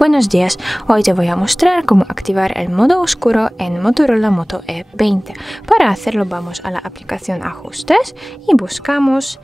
Buenos días, hoy te voy a mostrar cómo activar el modo oscuro en Motorola Moto E20. Para hacerlo vamos a la aplicación Ajustes y buscamos,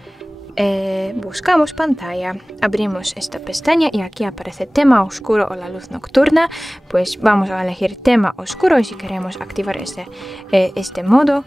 eh, buscamos pantalla, abrimos esta pestaña y aquí aparece tema oscuro o la luz nocturna, pues vamos a elegir tema oscuro y si queremos activar este, eh, este modo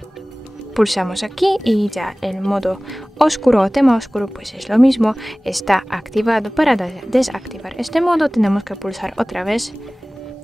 pulsamos aquí y ya el modo oscuro o tema oscuro pues es lo mismo, está activado. Para desactivar este modo tenemos que pulsar otra vez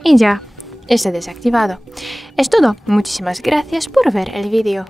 y ya está desactivado. Es todo, muchísimas gracias por ver el vídeo.